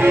แต่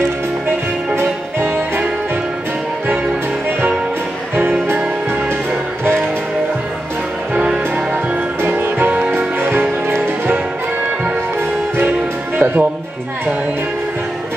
ทมถึงใจ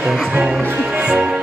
ให้ใช่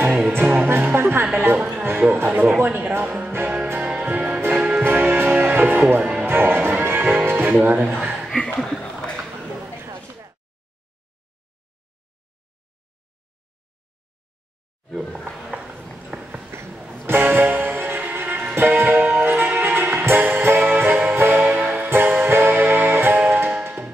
ให้ใช่มันมันผ่านไปแล้วนะคะโลกขอรบกวนอีกรอบนึงรบกวนของเนื้อนะครับ อ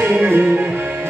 ชื่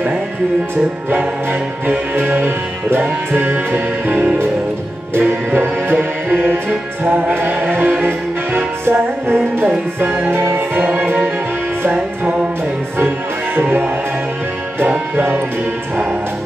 แม้คืนจะปลายเดียวรักเธอคนเดียวเองลงกลมเกลียวทุกทางแสงเงินไม่สาฟองแสงทองไม่สุดสว่างรักเรามีทาง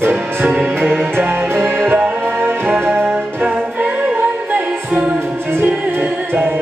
สดชื่นไม่จางไม่ร้างห่างกันแม้วันไม่สดชื่น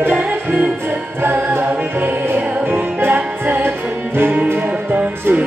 และคือจะเปล่าเปลี่ยวรั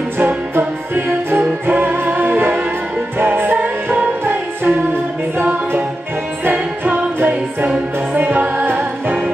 ต้องชื่นชมกลมเกลียทุกทางแสงทองไม่สาดส่องแสงทองไม่ส่องสว่าง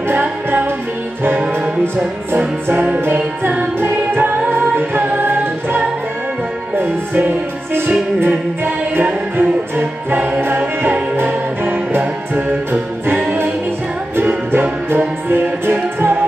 รักเรามีทางมีฉันสนใจไม่จางไม่ร้างห่างกันไม่สุดชีวิตจิตนใจรักคู่จะใจเราใครรักเธอคนเดียวไม่ช้ำดื่มดมเกลียทุกทาง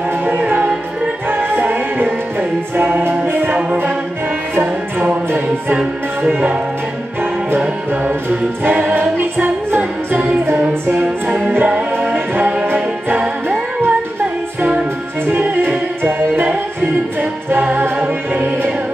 สองแสงทองไม่สุดสว่างรักเรามีเธอมีฉันมั่นใจเราชิงฉันได้ใครไม่จางแม้วันไม่สดชื่นแม้คืนจะเปล่าเปลี่ยว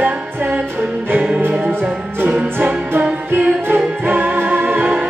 รักเธอคนเดียวชื่นชมกเกลียวทุกทา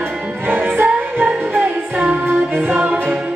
งแสงนั้นไม่สาดส่อง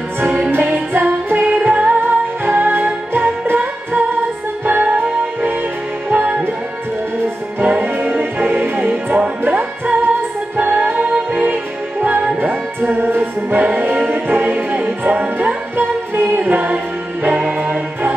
ดชื่นไม่จางไม่ร้างห่รักเธอเสมอไม่วันรักเธอเสไม่เคยให้รักเธอเสมอไม่วันรักเธอเสไม่เคยให้ความรักกันนิรันดร์